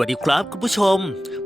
วัสดีครับคุณผู้ชม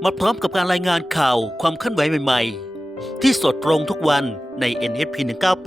มาพร้อมกับการรายงานข่าวความเคลื่อนไหวใหม่ ๆ ที่สดตรงทุกวันใน NSP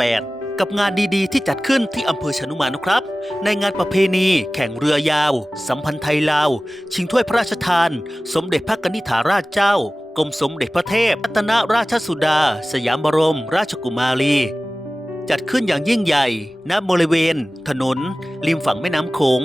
198 กับงานดีๆ ที่จัดขึ้นที่อำเภอชนุมานนะครับ ในงานประเพณี แข่งเรือยาว สัมพันธ์ไทยลาว ชิงถ้วยพระราชทาน สมเด็จพระกนิษฐาราชเจ้ากรมสมเด็จพระเทพรัตนราชสุดา สยามบรม ราชกุมารี จัดขึ้นอย่างยิ่งใหญ่ณบริเวณ ถนน ริมฝั่งแม่น้ำโขง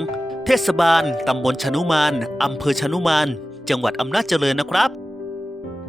เทศบาลตำบลชนุมานอำเภอชนุมาน จังหวัดอำนาจเจริญนะครับ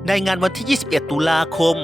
ในงานวันที่ 21 ตุลาคม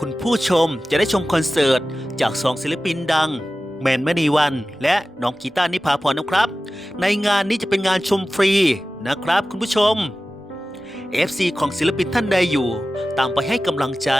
คุณผู้ชมจะได้ชมคอนเสิร์ต จากสองศิลปินดัง แมนแมณีวัน และน้องกีตาร์นิพาพรนะครับ ในงานนี้จะเป็นงานชมฟรีนะครับ คุณผู้ชม FC ของศิลปินท่านใดอยู่ ตามไปให้กำลังใจ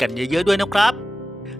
กันเยอะๆด้วยนะครับ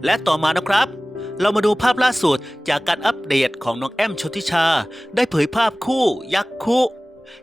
และต่อมานะครับ เรามาดูภาพล่าสุดจากการอัปเดตของน้องแอมชนทิชา ได้เผยภาพคู่ยักษ์คู่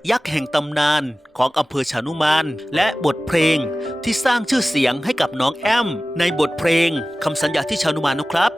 ยักษ์แห่งตำนานของอำเภอชานุมาน และบทเพลงที่สร้างชื่อเสียงให้กับน้องแอม ในบทเพลงคำสัญญาที่ชานุมานนะครับ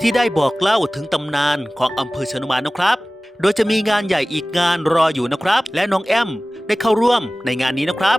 ที่ได้บอกเล่าถึงตำนานของอำเภอชานุมานนะครับ โดยจะมีงานใหญ่อีกงานรออยู่นะครับ และน้องแอมได้เข้าร่วมในงานนี้นะครับ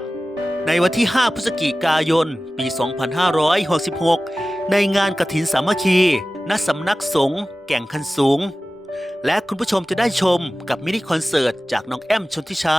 ในวันที่ 5 พฤศจิกายน ปี 2566 ในงานกฐินสามัคคี ณสำนักสงฆ์แก่งคันสูง และคุณผู้ชมจะได้ชมกับมินิคอนเสิร์ตจากน้องแอมชนทิชา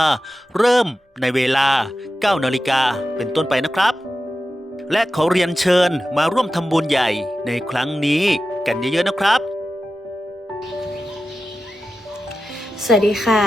เริ่มในเวลา 9 นาฬิกาเป็นต้นไปนะครับ และขอเรียนเชิญมาร่วมทำบุญใหญ่ในครั้งนี้กันเยอะๆนะครับ สวัสดีค่ะ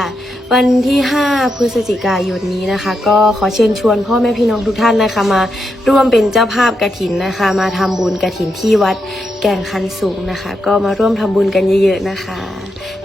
วันที่ 5 พฤศจิกายนนี้นะคะ ก็ขอเชิญชวนพ่อแม่พี่น้องทุกท่านนะคะมาร่วมเป็นเจ้าภาพกระถินนะคะ มาทำบุญกระถินที่วัดแก่งคันสูงนะคะ ก็มาร่วมทำบุญกันเยอะๆนะคะ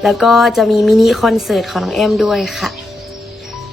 แล้วก็จะมีมินิคอนเสิร์ตของน้องแอมด้วยค่ะ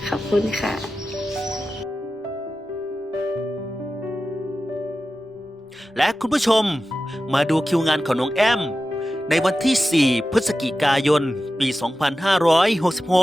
ขอบคุณค่ะและคุณผู้ชม มาดูคิวงานของน้องแอม ในวันที่ 4 พฤศจิกายน ปี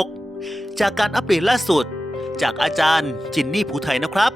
2566 จากการอัปเดตล่าสุด จากอาจารย์จินนี่ภูไทยนะครับ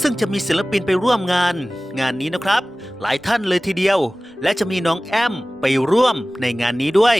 ซึ่งจะมีศิลปินไปร่วมงาน งานนี้นะครับ หลายท่านเลยทีเดียว และจะมีน้องแอมไปร่วมในงานนี้ด้วย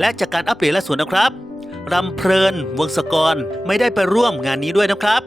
และจากการอัปเดตล่าสุดนะครับรำเพลินวงศกรไม่ได้ไปร่วมงานนี้ด้วยนะครับ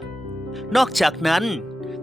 นอกจากนั้น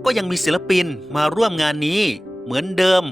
ก็ยังมีศิลปินมาร่วมงานนี้เหมือนเดิม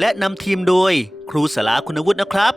และนำทีมโดย ครูสลาคุณวุฒินะครับ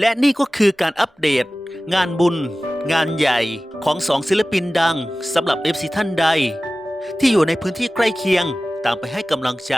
และนี่ก็คือการอัปเดต งานบุญ งานใหญ่ของสองศิลปินดังสำหรับ FC ท่านใด ที่อยู่ในพื้นที่ใกล้เคียงตามไปให้กำลังใจ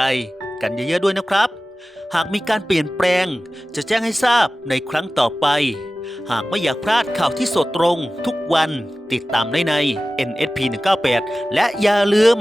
กันเยอะๆด้วยนะครับ หากมีการเปลี่ยนแปลง จะแจ้งให้ทราบในครั้งต่อไป หากไม่อยากพลาดข่าวที่สดตรงทุกวันติดตามได้ใน NSP 198 และอย่าลืม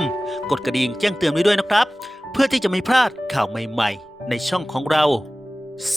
กดกระดิ่งแจ้งเตือนไว้ด้วยนะครับ เพื่อที่จะไม่พลาดข่าวใหม่ ๆ ในช่องของเรา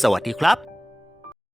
สวัสดีครับ